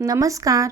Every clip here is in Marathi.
नमस्कार.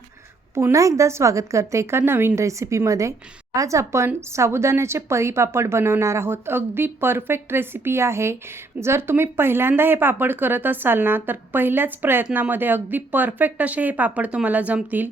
पुन्हा एकदा स्वागत करते एका नवीन रेसिपीमध्ये आज आपण साबुदाण्याचे पळी पापड बनवणार आहोत. अगदी परफेक्ट रेसिपी आहे. जर तुम्ही पहिल्यांदा हे पापड करत असाल ना तर पहिल्याच प्रयत्नामध्ये अगदी परफेक्ट असे हे पापड तुम्हाला जमतील.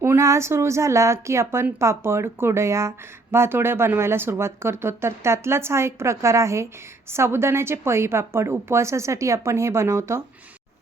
उन्हाळा सुरू झाला की आपण पापड कुडया भातोड्या बनवायला सुरुवात करतो. तर त्यातलाच हा एक प्रकार आहे. साबुदाण्याचे पळी पापड उपवासासाठी आपण हे बनवतो.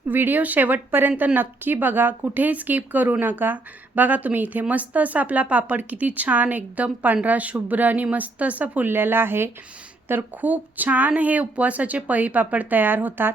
व्हिडिओ शेवटपर्यंत नक्की बघा कुठेही स्किप करू नका. बघा तुम्ही इथे मस्त असा आपला पापड किती छान एकदम पांढरा शुभ्र आणि मस्त असं फुललेला आहे. तर खूप छान हे उपवासाचे पळी पापड तयार होतात.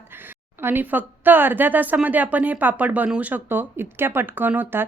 आणि फक्त अर्ध्या तासामध्ये आपण हे पापड बनवू शकतो इतक्या पटकन होतात.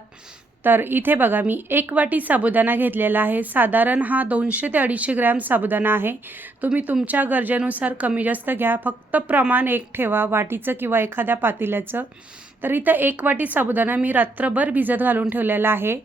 तर इथे बघा मी एक वाटी साबुदाणा घेतलेला आहे. साधारण हा दोनशे ते अडीचशे ग्रॅम साबुदाणा आहे. तुम्ही तुमच्या गरजेनुसार कमी जास्त घ्या. फक्त प्रमाण एक ठेवा वाटीचं किंवा एखाद्या पातेल्याचं. तर इथं एक वाटी साबुदाणा मी रात्रभर भिजत घालून ठेवलेला आहे.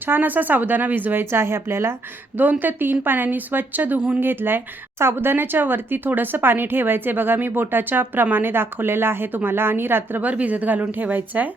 छान असा साबुदाणा भिजवायचा आहे आपल्याला. दोन ते तीन पाण्याने स्वच्छ धुवून घेतला आहे साबुदाण्याच्या वरती थोडंसं पाणी ठेवायचं आहे बघा मी बोटाच्या प्रमाणे दाखवलेलं आहे तुम्हाला आणि रात्रभर भिजत घालून ठेवायचं आहे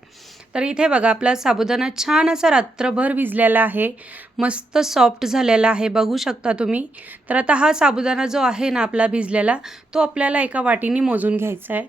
तर इथे बघा आपला साबुदाणा छान असा रात्रभर भिजलेला आहे. मस्त सॉफ्ट झालेला आहे बघू शकता तुम्ही. तर आता हा साबुदाणा जो आहे ना आपला भिजलेला तो आपल्याला एका वाटीने मोजून घ्यायचा आहे.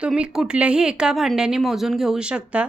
तुम्ही कुठल्याही एका भांड्याने मोजून घेऊ शकता.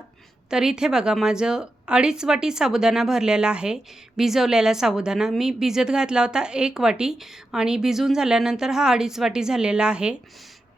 तर इथे बघा माझं अडीच वाटी साबुदाणा भरलेला आहे भिजवलेला साबुदाणा. मी भिजत घातला होता एक वाटी आणि भिजून झाल्यानंतर हा अडीच वाटी झालेला आहे.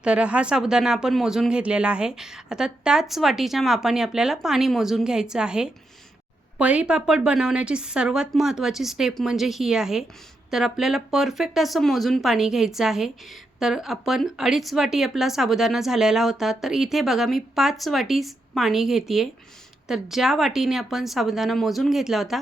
तर हा साबुदाणा आपण मोजून घेतलेला आहे. आता त्याच वाटीच्या मापाने आपल्याला पाणी मोजून घ्यायचं आहे. पळी पापड बनवण्याची सर्वात महत्त्वाची स्टेप म्हणजे ही आहे. तर आपल्याला परफेक्ट असं मोजून पाणी घ्यायचं आहे. तर आपण अडीच वाटी आपला साबुदाणा झालेला होता. तर इथे बघा मी पाच वाटी पाणी घेते तर ज्या वाटीने आपण साबुदाणा मोजून घेतला होता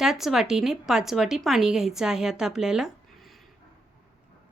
त्याच वाटीने पाच वाटी पाणी घ्यायचं आहे आता आपल्याला.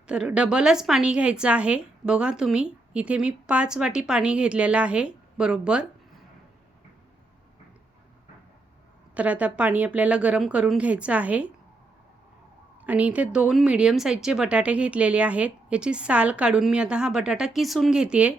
तर डबलच पाणी घ्यायचं आहे. बघा तुम्ही इथे मी पाच वाटी पाणी घेतलेलं आहे बरोबर. तर आता पाणी आपल्याला गरम करून घ्यायचं आहे. आणि इथे दोन मीडियम साईजचे बटाटे घेतलेले आहेत. याची साल काढून मी आता हा बटाटा किसून घेते.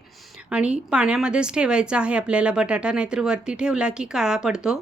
आणि पाण्यामध्येच ठेवायचा आहे आपल्याला बटाटा नाहीतर वरती ठेवला की काळा पडतो.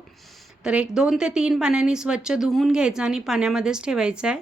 तर एक दोन ते तीन पाण्याने स्वच्छ धुवून घ्यायचं आणि पाण्यामध्येच ठेवायचं आहे.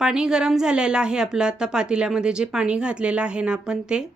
पाणी गरम झालेलं आहे आपलं. आता पातेल्यामध्ये जे पाणी घातलेलं आहे ना आपण ते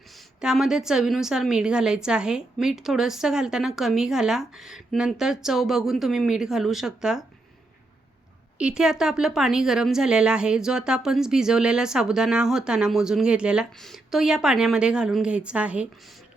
त्यामध्ये चवीनुसार मीठ घालायचं आहे. मीठ थोडंसं घालताना कमी घाला. नंतर चव बघून तुम्ही मीठ घालू शकता. इथे आता आपलं पाणी गरम झालेलं आहे. जो आता आपण भिजवलेला साबुदाणा होता ना मोजून घेतलेला तो या पाण्यामध्ये घालून घ्यायचा आहे.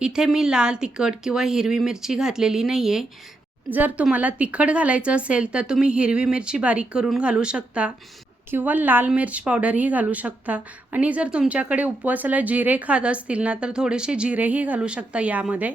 इथे मी लाल तिखट किंवा हिरवी मिरची घातलेली नाही आहे जर तुम्हाला तिखट घालायचं असेल तर तुम्ही हिरवी मिरची बारीक करून घालू शकता. किंवा लाल मिरच पावडरही घालू शकता. आणि जर तुमच्याकडे उपवासाला जिरे खात असतील ना तर थोडेसे जिरेही घालू शकता यामध्ये.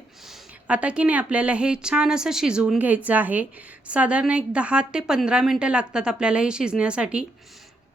आता की नाही आपल्याला हे छान असं शिजवून घ्यायचं आहे. साधारण एक दहा ते पंधरा मिनटं लागतात आपल्याला हे शिजण्यासाठी.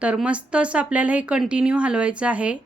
तर मस्त असं आपल्याला हे कंटिन्यू हलवायचं आहे.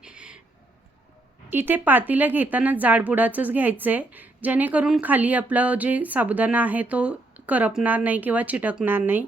इथे पातीला घेताना जाडबुडाचंच घ्यायचं आहे जेणेकरून खाली आपलं जे साबुदाणा आहे तो करपणार नाही किंवा चिटकणार नाही.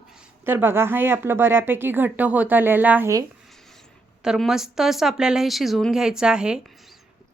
तर बघा हे आपलं बऱ्यापैकी घट्ट होत आलेलं आहे. तर मस्त असं आपल्याला हे शिजवून घ्यायचं आहे.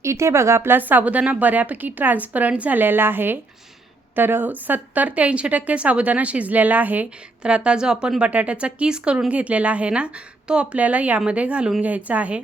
इथे बघा आपला साबुदाणा बऱ्यापैकी ट्रान्सपरंट झालेला आहे. तर सत्तर ते ऐंशी टक्के साबुदाणा शिजलेला आहे. तर आता जो आपण बटाट्याचा किस करून घेतलेला आहे ना तो आपल्याला यामध्ये घालून घ्यायचा आहे.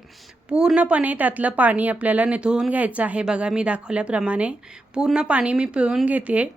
पूर्णपणे त्यातलं पाणी आपल्याला निथळून घ्यायचं आहे. बघा मी दाखवल्याप्रमाणे पूर्ण पाणी मी पिळून घेते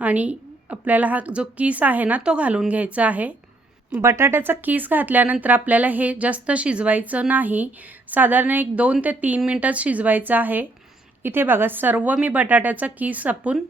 आणि आपल्याला हा जो किस आहे ना तो घालून घ्यायचा आहे. बटाट्याचा कीस घातल्यानंतर आपल्याला हे जास्त शिजवायचं नाही. साधारण एक दोन ते तीन मिनटात शिजवायचं आहे. इथे बघा सर्व मी बटाट्याचा कीस आपण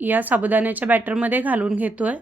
या साबुदाण्याच्या बॅटरमध्ये घालून घेतो आहे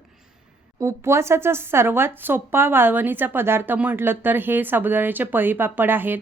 उपवासाचा सर्वात सोपा वाळवणीचा पदार्थ म्हटलं तर हे साबुदाण्याचे पळीपापड आहेत.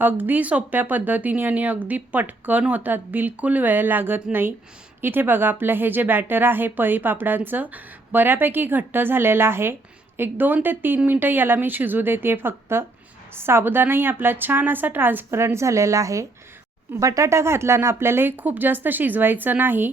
अगदी सोप्या पद्धतीने आणि अगदी पटकन होतात. बिलकुल वेळ लागत नाही. इथे बघा आपलं हे जे बॅटर आहे पळीपापडांचं बऱ्यापैकी घट्ट झालेलं आहे. एक दोन ते तीन मिनटं याला मी शिजू देते फक्त. साबुदाणाही आपला छान असा ट्रान्सपरंट झालेला आहे. बटाटा घातला ना आपल्याला हे खूप जास्त शिजवायचं नाही.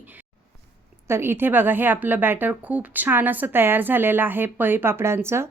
तर इथे बघा हे आपलं बॅटर खूप छान असं तयार झालेलं आहे पळी पापडांचं.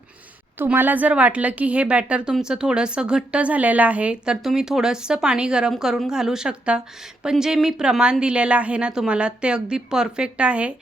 तुम्हाला जर वाटलं की हे बॅटर तुमचं थोडंसं घट्ट झालेलं आहे तर तुम्ही थोडंसं पाणी गरम करून घालू शकता. पण जे मी प्रमाण दिलेलं आहे ना तुम्हाला ते अगदी परफेक्ट आहे.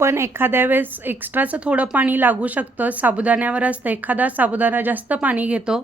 पण एखाद्या वेळेस एक्स्ट्राचं थोडं पाणी लागू शकतं. साबुदाण्यावर असतं एखादा साबुदाणा जास्त पाणी घेतो.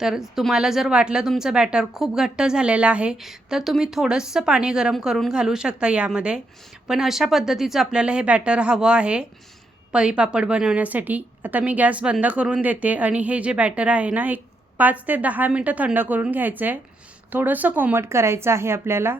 तर तुम्हाला जर वाटलं तुमचं बॅटर खूप घट्ट झालेलं आहे तर तुम्ही थोडंसं पाणी गरम करून घालू शकता यामध्ये. पण अशा पद्धतीचं आपल्याला हे बॅटर हवं आहे पळी पापड बनवण्यासाठी. आता मी गॅस बंद करून देते आणि हे जे बॅटर आहे ना एक पाच ते दहा मिनटं थंड करून घ्यायचं आहे थोडंसं कोमट करायचं आहे आपल्याला.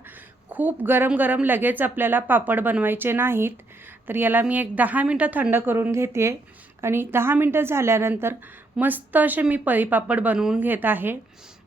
खूप गरम गरम लगेच आपल्याला पापड बनवायचे नाहीत. तर याला मी एक दहा मिनटं थंड करून घेते. आणि दहा मिनटं झाल्यानंतर मस्त असे मी पळीपापड बनवून घेत आहे.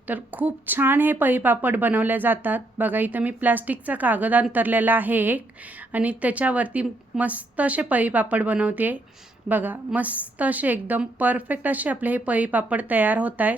तर खूप छान हे पळीपापड बनवले जातात. बघा इथं मी प्लास्टिकचा कागद अंतरलेला आहे एक आणि त्याच्यावरती मस्त असे पळीपापड बनवते. बघा मस्त असे एकदम परफेक्ट असे आपले हे पळीपापड तयार होत आहेत.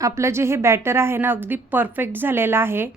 आपलं जे हे बॅटर आहे ना अगदी परफेक्ट झालेलं आहे.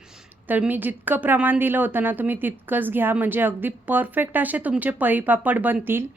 तर मी जितकं प्रमाण दिलं होतं ना तुम्ही तितकंच घ्या. म्हणजे अगदी परफेक्ट असे तुमचे पळीपापड बनतील.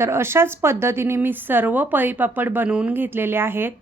तर अशाच पद्धतीने मी सर्व पळीपापड बनवून घेतलेले आहेत.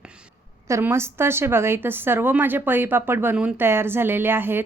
तर मस्त असे बघा इथं सर्व माझे पळीपापड बनवून तयार झालेले आहेत.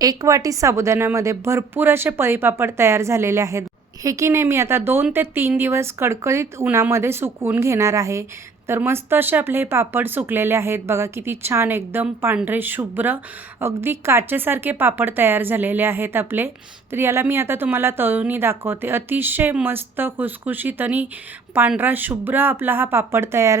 एक वाटी साबुदाण्यामध्ये भरपूर असे पळीपापड तयार झालेले आहेत. हे की नाही मी आता दोन ते तीन दिवस कडकडीत उन्हामध्ये सुकवून घेणार आहे. तर मस्त असे आपले हे पापड सुकलेले आहेत. बघा किती छान एकदम पांढरे शुभ्र अगदी काचेसारखे पापड तयार झालेले आहेत आपले. तर याला मी आता तुम्हाला तळूनही दाखवते. अतिशय मस्त खुसखुशीत आणि पांढरा शुभ्र आपला हा पापड तयार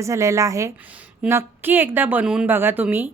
झालेला आहे. नक्की एकदा बनवून बघा तुम्ही.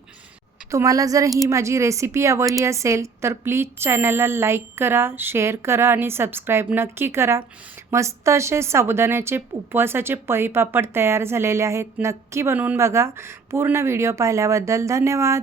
तुम्हाला जर ही माझी रेसिपी आवडली असेल तर प्लीज चॅनलला लाईक करा शेअर करा आणि सबस्क्राईब नक्की करा. मस्त असे साबुदाण्याचे उपवासाचे पळीपापड तयार झालेले आहेत. नक्की बनवून बघा. पूर्ण व्हिडिओ पाहिल्याबद्दल धन्यवाद.